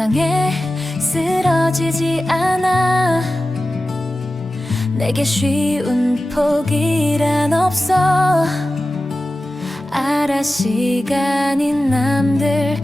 향해. 쓰러지지 않아. 내게 쉬운 포기란 없어. 알아 시간이 남들보다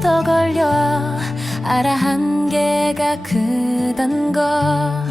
더 걸려. 알아 한계가 크단 거.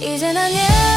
이젠 아니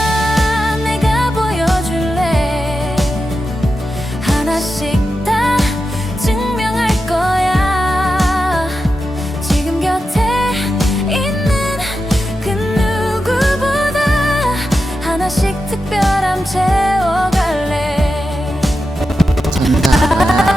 전달아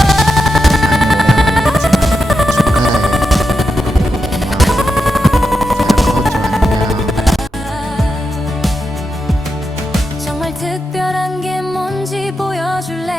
정말 특별한 게 뭔지 보여줄래?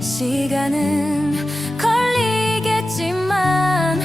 시간은 걸리겠지만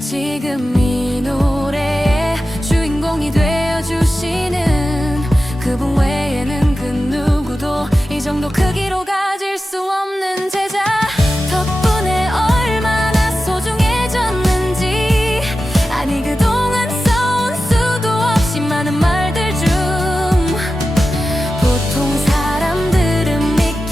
지금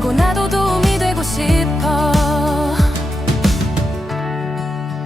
하고 나도 도움이 되고 싶어.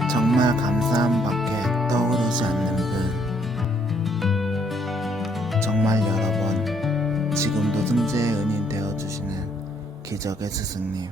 정말 감사함밖에 떠오르지 않는 분 정말 여러 번 지금도 승재의 은인 되어주시는 기적의 스승님